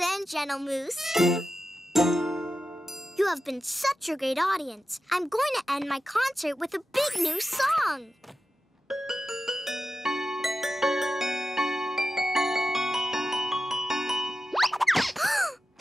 And Gentle Moose. You have been such a great audience. I'm going to end my concert with a big new song.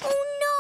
oh, no!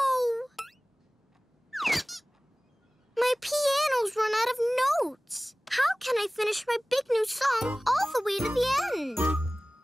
My piano's run out of notes. How can I finish my big new song all the way to the end?